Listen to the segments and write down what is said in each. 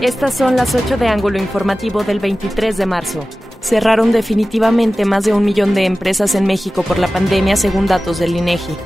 Estas son las 8 de ángulo informativo del 23 de marzo. Cerraron definitivamente más de un millón de empresas en México por la pandemia, según datos del INEGI.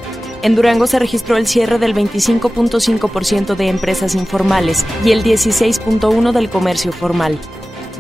En Durango se registró el cierre del 25.5% de empresas informales y el 16.1% del comercio formal.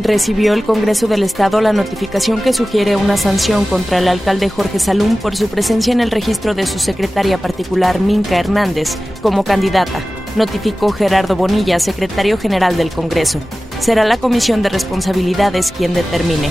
Recibió el Congreso del Estado la notificación que sugiere una sanción contra el alcalde Jorge Salum por su presencia en el registro de su secretaria particular Minca Hernández como candidata notificó Gerardo Bonilla, secretario general del Congreso. Será la Comisión de Responsabilidades quien determine.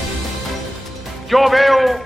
Yo veo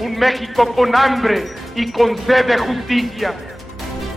un México con hambre y con sed de justicia.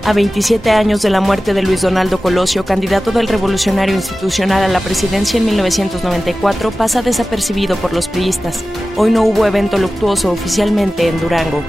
A 27 años de la muerte de Luis Donaldo Colosio, candidato del Revolucionario Institucional a la presidencia en 1994, pasa desapercibido por los priistas. Hoy no hubo evento luctuoso oficialmente en Durango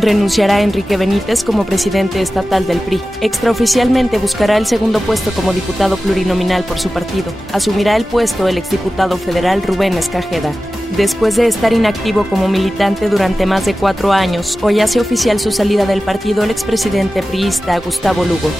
renunciará Enrique Benítez como presidente estatal del PRI. Extraoficialmente buscará el segundo puesto como diputado plurinominal por su partido. Asumirá el puesto el exdiputado federal Rubén Escajeda. Después de estar inactivo como militante durante más de cuatro años, hoy hace oficial su salida del partido el expresidente priista Gustavo Lugo.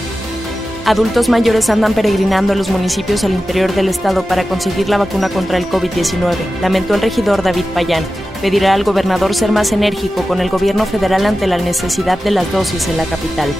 Adultos mayores andan peregrinando a los municipios al interior del estado para conseguir la vacuna contra el COVID-19, lamentó el regidor David Payán. Pedirá al gobernador ser más enérgico con el gobierno federal ante la necesidad de las dosis en la capital.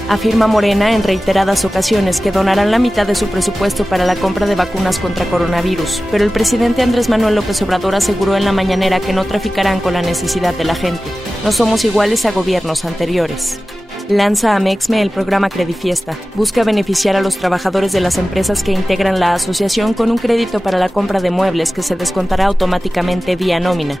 Afirma Morena en reiteradas ocasiones que donarán la mitad de su presupuesto para la compra de vacunas contra coronavirus, pero el presidente Andrés Manuel López Obrador aseguró en la mañanera que no traficarán con la necesidad de la gente. No somos iguales a gobiernos anteriores. Lanza a Mexme el programa Credifiesta. Busca beneficiar a los trabajadores de las empresas que integran la asociación con un crédito para la compra de muebles que se descontará automáticamente vía nómina.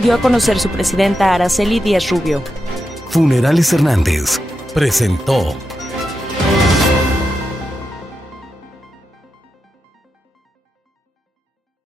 Dio a conocer su presidenta Araceli Díaz Rubio. Funerales Hernández presentó